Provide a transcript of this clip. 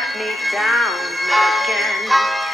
got me down again.